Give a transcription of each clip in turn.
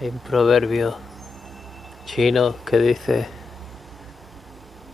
Hay un proverbio chino que dice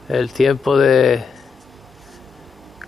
el tiempo de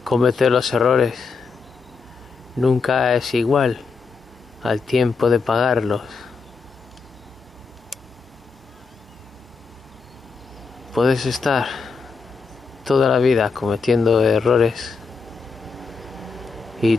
cometer los errores nunca es igual al tiempo de pagarlos. Puedes estar toda la vida cometiendo errores y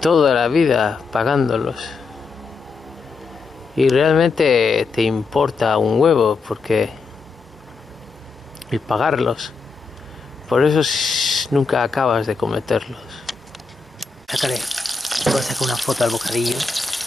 toda la vida pagándolos y realmente te importa un huevo porque el pagarlos. Por eso nunca acabas de cometerlos. Sácale voy a sacar una foto al bocadillo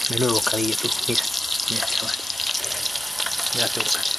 menudo bocadillo tú mira mira chaval mira qué bocadillo.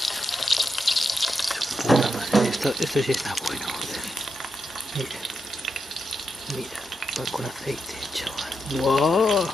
Puta madre esto, esto sí está bueno mira mira con aceite chaval. Wow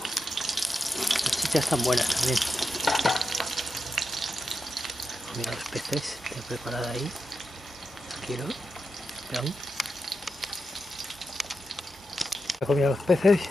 las chichas están buenas también Mira los peces que he preparado ahí. Tranquilo. Vean. He comido los peces.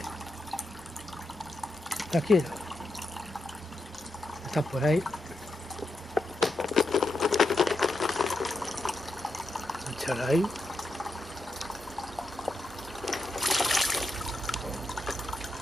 Tranquilo. Están por ahí. Echar ahí.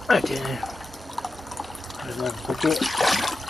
Ahí tiene. Arreglar un.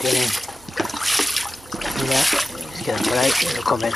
Tienen. Mira, se quedan por ahí y lo comen.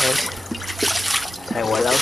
¿Ves? Está igualado.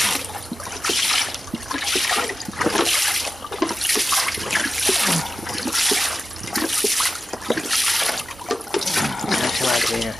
La semana que viene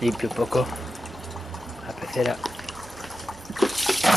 limpio un poco la pecera.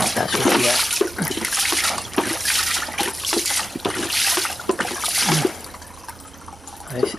Está sucia. ¿Veis?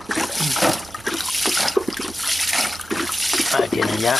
Ahí tienen ya.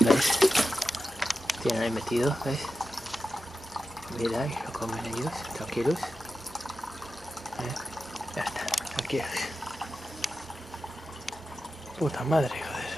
¿Veis? Tienen ahí metido, ¿veis? Mira, y lo comen ellos, tranquilos. ¿Eh? Ya está, tranquilos. Puta madre, joder.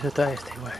Eso todavía está igual.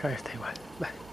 Todavía está igual. Vale.